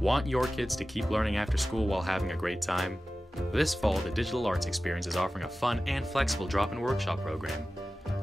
Want your kids to keep learning after school while having a great time? This fall, the Digital Arts Experience is offering a fun and flexible drop in workshop program.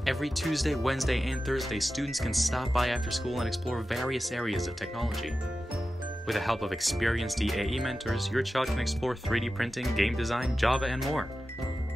Every Tuesday, Wednesday, and Thursday, students can stop by after school and explore various areas of technology. With the help of experienced DAE mentors, your child can explore 3D printing, game design, Java, and more.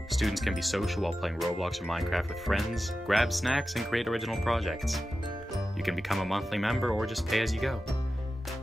Students can be social while playing Roblox or Minecraft with friends, grab snacks, and create original projects. You can become a monthly member or just pay as you go.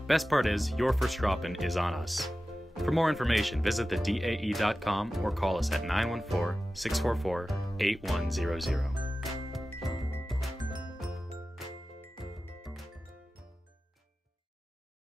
Best part is, your first drop in is on us. For more information, visit thedae.com or call us at 914 644 8100.